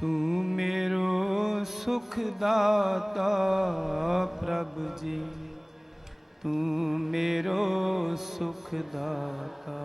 ਤੂੰ ਮੇਰੋ ਸੁਖ ਦਾਤਾ ਪ੍ਰਭ ਜੀ। ਤੂੰ ਮੇਰੋ ਸੁਖ ਦਾਤਾ।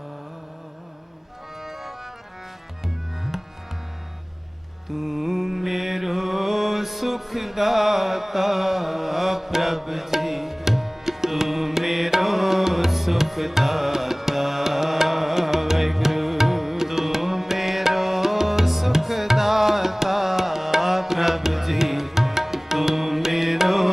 ਤੂੰ ਮੇਰੋ ਸੁਖ ਦਾਤਾ ਪ੍ਰਭ ਜੀ।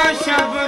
Shava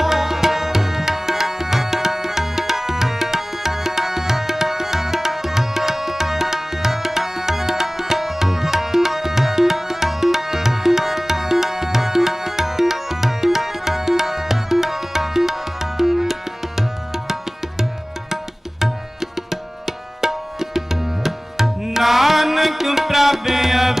ਪ੍ਰਭ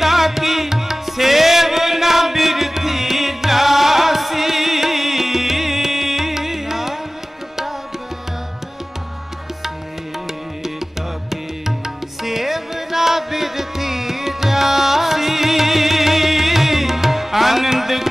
ਤਾਕੀ ਸੇਵ ਨਾ ਬਿਰਥੀ ਜਾਸੀ। ਨਾਨਕ ਪ੍ਰਭ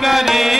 ਕਰੇ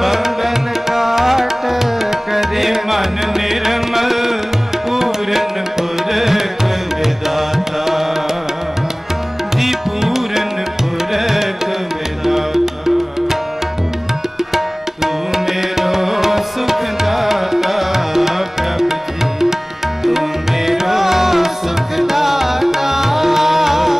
ਬੰਦਨ ਕਾਟ ਕਰੇ ਮਨ ਨੇ